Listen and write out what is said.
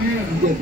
이제